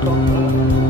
嗯